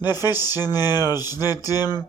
nefesini özledim.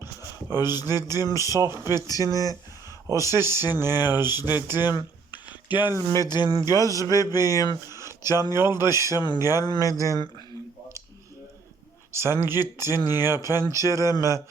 Özledim sohbetini, o sesini özledim. Gelmedin göz bebeğim, can yoldaşım gelmedin. Sen gittin ya pencereme,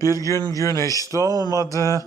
bir gün güneş doğmadı.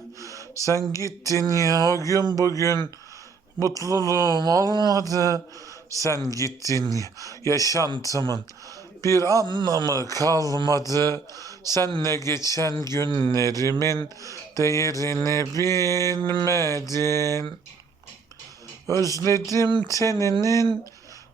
Sen gittin ya o gün bugün, mutluluğum olmadı. Sen gittin ya yaşantımın bir anlamı kalmadı. Senle geçen günlerimin değerini bilmedin. Özledim teninin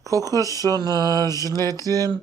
kokusunu özledim.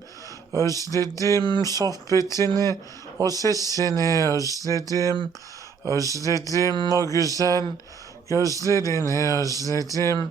Özledim sohbetini, o sesini özledim. Özledim o güzel gözlerini özledim.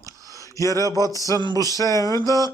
Yere batsın bu sevda,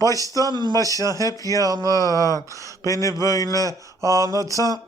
baştan başa hep yalan. Beni böyle ağlatan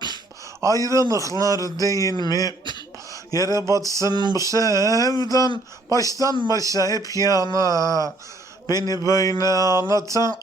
ayrılıklar değil mi? Yere batsın bu sevdan, baştan başa hep yana. Beni böyle ağlatan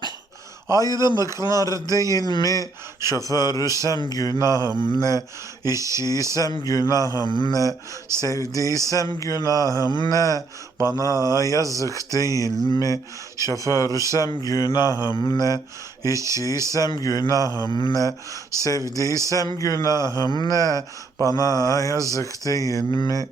ayrılıklar değil mi? Şoförüsem günahım ne? İşçiysem günahım ne? Sevdiysem günahım ne? Bana yazık değil mi? Şoförüsem günahım ne? İşçiysem günahım ne? Sevdiysem günahım ne? Bana yazık değil mi?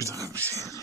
Bir dakika bir şey.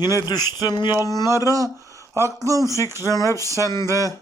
Yine düştüm yollara, aklım fikrim hep sende.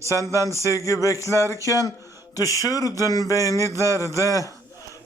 Senden sevgi beklerken düşürdün beni derde.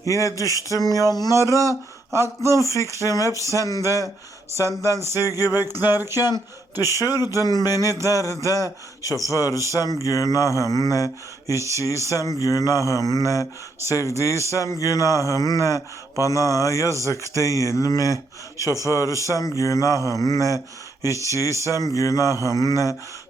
Yine düştüm yollara, aklım fikrim hep sende. Senden sevgi beklerken düşürdün beni derde. Şoförsem günahım ne, işçiysem günahım ne, sevdiysem günahım ne, bana yazık değil mi? Şoförsem günahım ne, işçiysem günahım ne,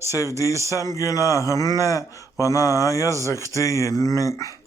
sevdiysem günahım ne, bana yazık değil mi?''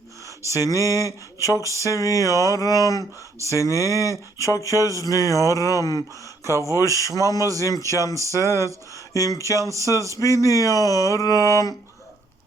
Seni çok seviyorum, seni çok özlüyorum. Kavuşmamız imkansız, imkansız biliyorum.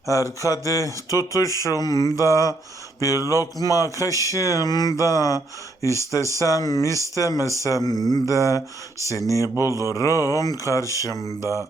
Her kadeh tutuşumda, bir lokma kaşımda, istesem istemesem de seni bulurum karşımda.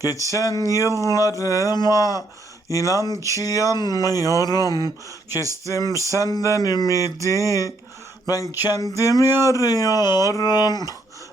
Geçen yıllarıma inan ki yanmıyorum. Kestim senden ümidi. Ben kendimi arıyorum.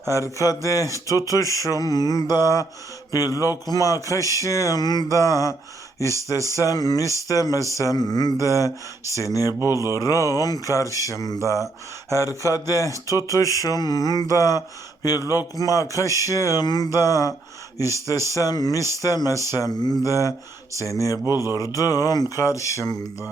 Her kadeh tutuşumda, bir lokma kaşımda. İstesem istemesem de seni bulurum karşımda. Her kadeh tutuşumda, bir lokma kaşımda. İstesem istemesem de seni bulurdum karşımda.